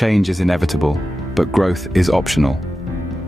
Change is inevitable, but growth is optional.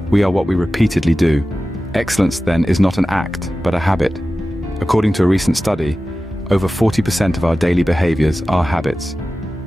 We are what we repeatedly do. Excellence, then, is not an act, but a habit. According to a recent study, over 40% of our daily behaviors are habits.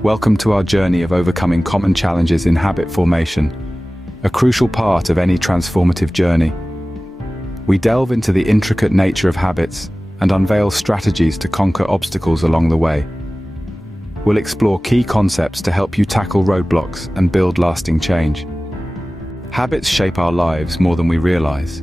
Welcome to our journey of overcoming common challenges in habit formation, a crucial part of any transformative journey. We delve into the intricate nature of habits and unveil strategies to conquer obstacles along the way. We'll explore key concepts to help you tackle roadblocks and build lasting change. Habits shape our lives more than we realize.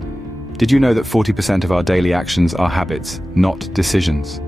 Did you know that 40% of our daily actions are habits, not decisions?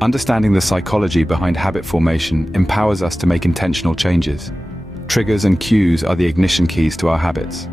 Understanding the psychology behind habit formation empowers us to make intentional changes. Triggers and cues are the ignition keys to our habits.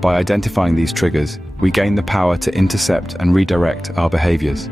By identifying these triggers, we gain the power to intercept and redirect our behaviors.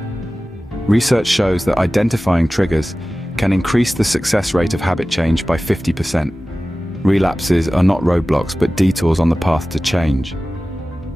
Research shows that identifying triggers can increase the success rate of habit change by 50%. Relapses are not roadblocks but detours on the path to change.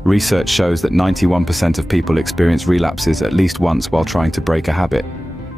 Research shows that 91% of people experience relapses at least once while trying to break a habit.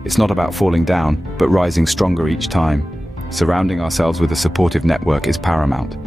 It's not about falling down, but rising stronger each time. Surrounding ourselves with a supportive network is paramount.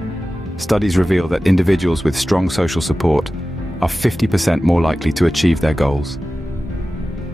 Studies reveal that individuals with strong social support are 50% more likely to achieve their goals.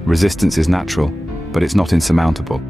Resistance is natural, but it's not insurmountable.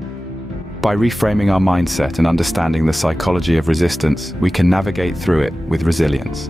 By reframing our mindset and understanding the psychology of resistance, we can navigate through it with resilience.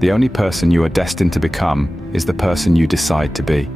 The only person you are destined to become is the person you decide to be.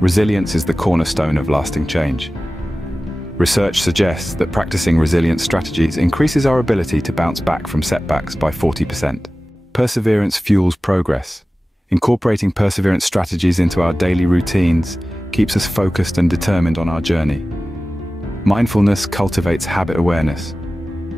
Resilience is the cornerstone of lasting change. Research suggests that practicing resilience strategies increases our ability to bounce back from setbacks by 40%. Perseverance fuels progress. Incorporating perseverance strategies into our daily routines keeps us focused and determined on our journey. Mindfulness cultivates habit awareness.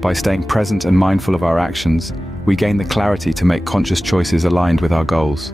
By staying present and mindful of our actions, we gain the clarity to make conscious choices aligned with our goals.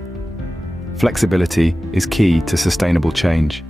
Flexibility is key to sustainable change.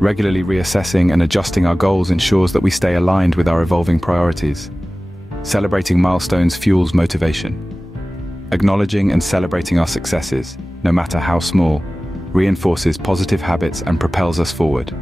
Regularly reassessing and adjusting our goals ensures that we stay aligned with our evolving priorities. Celebrating milestones fuels motivation. Acknowledging and celebrating our successes, no matter how small, reinforces positive habits and propels us forward.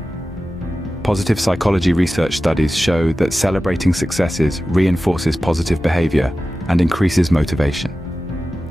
Positive psychology research studies show that celebrating successes reinforces positive behavior and increases motivation.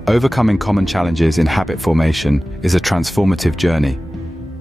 Overcoming common challenges in habit formation is a transformative journey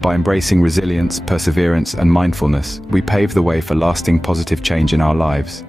by embracing resilience, perseverance, and mindfulness, we pave the way for lasting positive change in our lives.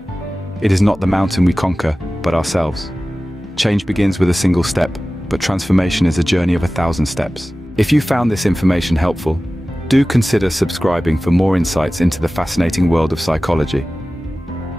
It is not the mountain we conquer, but ourselves. Change begins with a single step, but transformation is a journey of a thousand steps. If you found this information helpful, do consider subscribing for more insights into the fascinating world of psychology.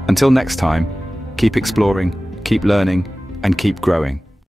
Until next time, keep exploring, keep learning, and keep growing.